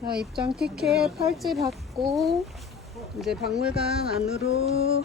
자, 입장 티켓 팔찌 받고 이제 박물관 안으로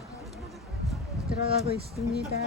들어가고 있습니다.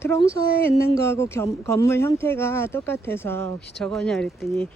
트렁서에 있는 거하고 겸- 건물 형태가 똑같아서 혹시 저거냐 그랬더니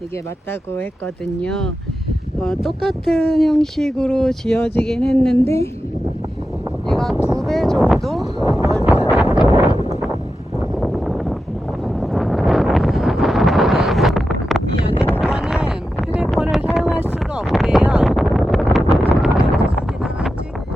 이게 맞다고 했거든요. 어, 똑같은 형식으로 지어지긴 했는데 얘가 한두배 정도 넓어요. 이 안에서는 휴대폰을 사용할 수가 없대요. 이렇게 사진 하나 찍고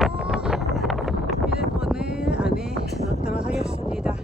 휴대폰을 안에 넣도록 하겠습니다.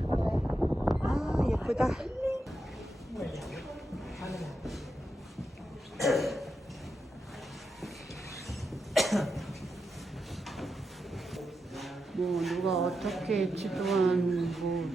아 예쁘다. 뭐 누가 어떻게 지도한 뭐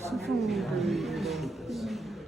수중들도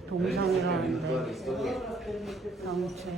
동상이라는데 당체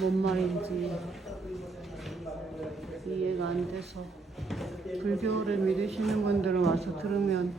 뭔 말인지 이해가 안 돼서 불교를 믿으시는 분들은 와서 들으면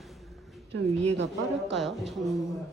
좀 이해가 빠를까요? 좀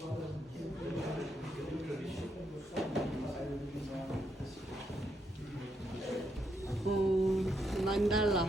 어, 만달라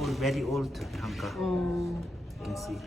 Old, very old Lanka. 어, You can see.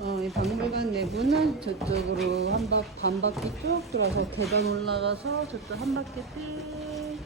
어, 이 박물관 내부는 저쪽으로 한 바, 반 바퀴 쭉 돌아서 계단 올라가서 저쪽 한 바퀴 쭉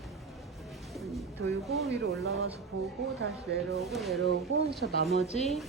돌고 위로 올라가서 보고 다시 내려오고 내려오고 해서 나머지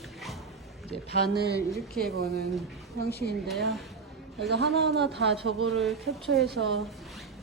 이제 반을 이렇게 보는 형식인데요. 이거 하나하나 다 저거를 캡처해서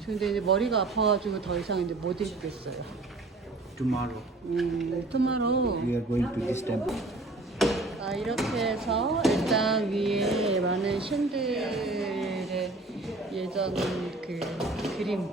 근데 이제 머리가 아파가지고 더 이상 이제 못 읽겠어요. Tomorrow 음, 투마로 we are going to this temple. 아, 이렇게 해서 일단 위에 많은 신들의 예전 그 그림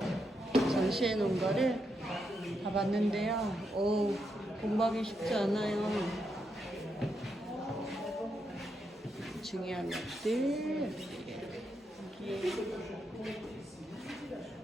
전시해 놓은 거를 다 봤는데요. 오, 공부하기 쉽지 않아요. 중요한 것들.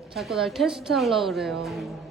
자꾸 날 테스트 하려고 그래요.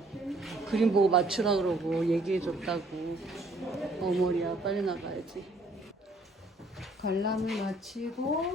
그림 보고 맞추라 그러고 얘기해 줬다고. 어머리야, 빨리 나가야지. 관람을 마치고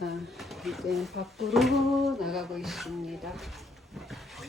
아, 이제 밖으로 나가고 있습니다.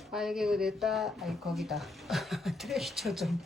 빨개 그랬다. 아니 거기다. 트래시처 좀.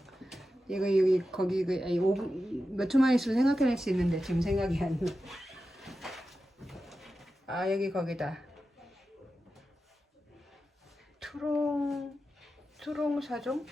이거 여기 거기 그 아니 5분 몇 초만 있으면 생각해낼 수 있는데 지금 생각이 안 나. 아 여기 거기다. 투롱 투롱 사종?